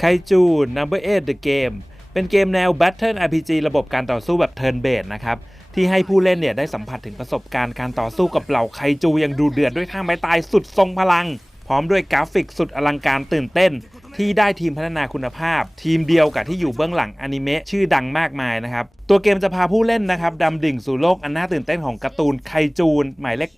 ไคจู Number 8 The Game เป็นเกมแนว Battle RPG ระบบการต่อสู้แบบ Turn Based นะครับ ที่ให้ผู้เล่นเนี่ยได้สัมผัสถึงประสบการณ์การต่อสู้กับเหล่าไคจูอย่างดูเดือดด้วยท่าไม้ตายสุดทรงพลัง พร้อมด้วยกราฟิกสุดอลังการตื่นเต้น ที่ได้ทีมพัฒนาคุณภาพ ทีมเดียวกับที่อยู่เบื้องหลังอนิเมะชื่อดังมากมายนะครับ ตัวเกมจะพาผู้เล่นนะครับดำดิ่งสู่โลกอันน่าตื่นเต้นของการ์ตูนไคจูนหมายเลข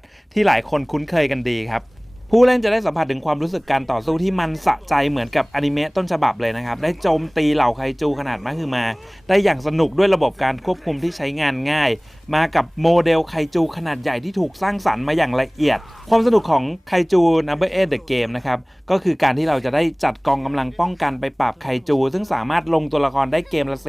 8ที่หลายคนคุ้นเคยกันดีครับ ผู้เล่นจะได้สัมผัสถึงความรู้สึกการต่อสู้ที่มันสะใจเหมือนกับอนิเมะต้นฉบับเลยนะครับ ได้โจมตีเหล่าไคจูขนาดมหึมา ได้อย่างสนุกด้วยระบบการควบคุมที่ใช้งานง่าย มากับโมเดลไคจูขนาดใหญ่ที่ถูกสร้างสรรค์มาอย่างละเอียด ความสนุกของไคจู Number 8 The Game นะครับ ก็คือการที่เราจะได้จัดกองกำลังป้องกันไปปราบไคจู ซึ่งสามารถลงตัวละครได้เกมละ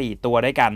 4 ตัวด้วยกัน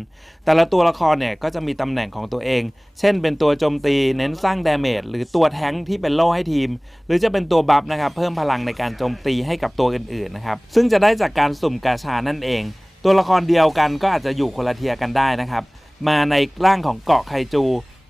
แต่ละตัวละครเนี่ยก็จะมีตำแหน่งของตัวเอง เช่น เป็นตัวโจมตีเน้นสร้างดาเมจหรือตัวแท้งที่เป็นโล่ให้ทีม หรือจะเป็นตัวบัฟนะครับเพิ่มพลังในการโจมตีให้กับตัวอื่นๆนะครับซึ่งจะได้จากการสุ่มกาชานั่นเอง ตัวละครเดียวกันก็อาจจะอยู่คนละเทียร์กันได้นะครับมาในร่างของเกาะไคจู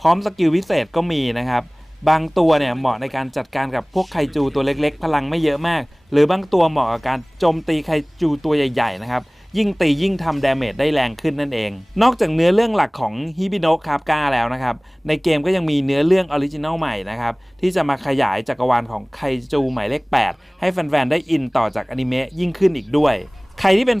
พร้อมสกิลพิเศษก็มีนะครับบางตัวเนี่ยเหมาะในการจัดการกับพวกไคจูตัวเล็กๆ พลังไม่เยอะมาก หรือบางตัวเหมาะกับการโจมตีไคจูตัวใหญ่ๆนะครับ ยิ่งตียิ่งทำดาเมจได้แรงขึ้นนั่นเอง นอกจากเนื้อเรื่องหลักของฮิบิโนะคาบกาแล้วนะครับ ในเกมก็ยังมีเนื้อเรื่องออริจินัลใหม่นะครับ ที่จะมาขยายจักรวาลของไคจูหมายเลข 8 ให้แฟนๆ ได้อินต่อจากอนิเมะยิ่งขึ้นอีกด้วย ใครที่เป็น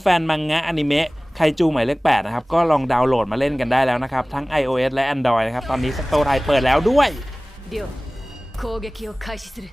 แฟนมังงะอนิเมะไคจูหมายเลข 8 นะครับ ก็ลองดาวน์โหลดมาเล่นกันได้แล้วนะครับ ทั้ง iOS และ Android นะครับ ตอนนี้สโตร์ไทยเปิดแล้วด้วย リョウ攻撃を開始する